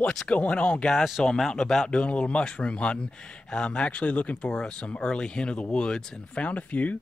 What's going on, guys? So I'm out and about doing a little mushroom hunting. I'm actually looking for uh, some early hen of the woods and found a few.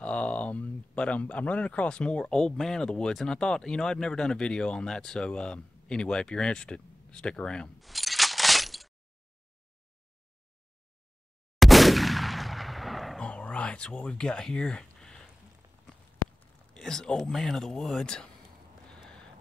Um, but I'm, I'm running across more old man of the woods, and I thought, you know, I've never done a video on that. So um, anyway, if you're interested, stick around. All right, so what we've got here is old man of the woods.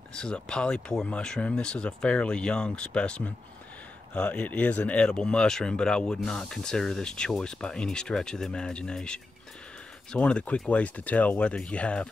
This is a polypore mushroom. This is a fairly young specimen. Uh, it is an edible mushroom, but I would not consider this choice by any stretch of the imagination. So one of the quick ways to tell whether you have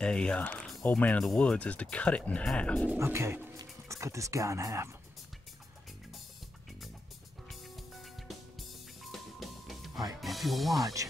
a uh, old man of the woods is to cut it in half. Okay, let's cut this guy in half. All right, now if you'll watch,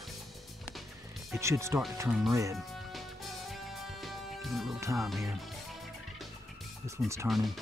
it should start to turn red. A little time here. This one's turning.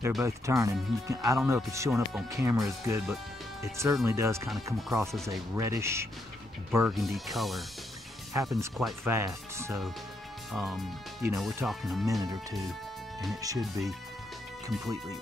They're both turning. Can, I don't know if it's showing up on camera as good, but it certainly does kind of come across as a reddish burgundy color. Happens quite fast, so um, you know we're talking a minute or two, and it should be completely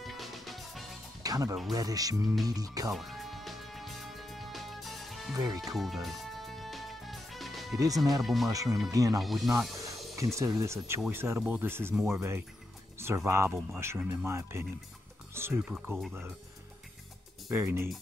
kind of a reddish meaty color. Very cool though. It is an edible mushroom. Again, I would not consider this a choice edible. This is more of a survival mushroom in my opinion. Super cool though. Very neat.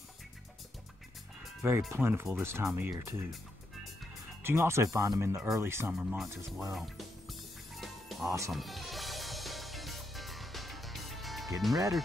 Very plentiful this time of year too. But you can also find them in the early summer months as well. Awesome. Getting redder.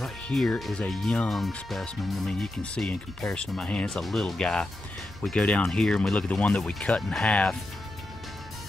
Right here is a young specimen. I mean, you can see in comparison to my hand, it's a little guy. We go down here and we look at the one that we cut in half.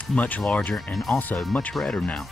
Much larger and also much redder now.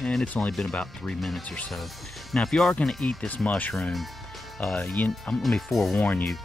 And it's only been about three minutes or so. Now, if you are going to eat this mushroom, uh, you, let me forewarn you,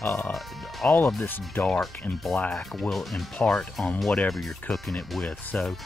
uh, all of this dark and black will impart on whatever you're cooking it with. So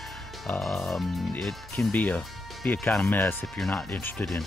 um, it can be a be a kind of mess if you're not interested in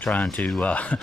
trying to uh,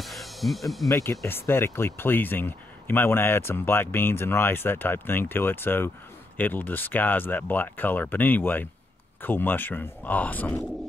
make it aesthetically pleasing. You might want to add some black beans and rice, that type thing to it, so it'll disguise that black color. But anyway, cool mushroom, awesome.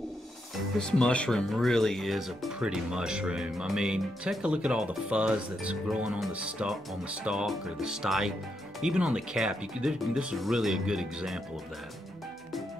This mushroom really is a pretty mushroom. I mean, take a look at all the fuzz that's growing on the stalk, on the stalk or the stipe, even on the cap. You, this is really a good example of that.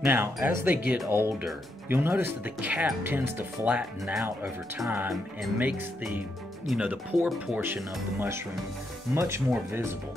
Now, as they get older, you'll notice that the cap tends to flatten out over time and makes the, you know, the pore portion of the mushroom much more visible.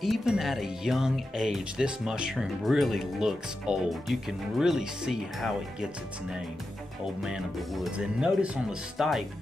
Even at a young age, this mushroom really looks old. You can really see how it gets its name, Old Man of the Woods. And notice on the stipe,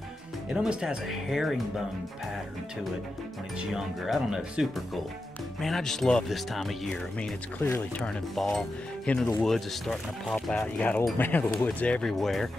it almost has a herringbone pattern to it when it's younger. I don't know, super cool. Man, I just love this time of year. I mean, it's clearly turning fall. Hen of the woods is starting to pop out. You got old man of the woods everywhere.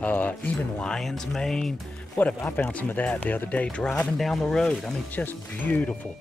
Uh, even lion's mane. What if I found some of that the other day driving down the road? I mean, just beautiful.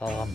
Um,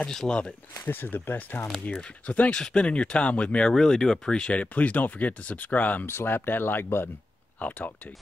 I just love it. This is the best time of year. So thanks for spending your time with me. I really do appreciate it. Please don't forget to subscribe and slap that like button. I'll talk to you.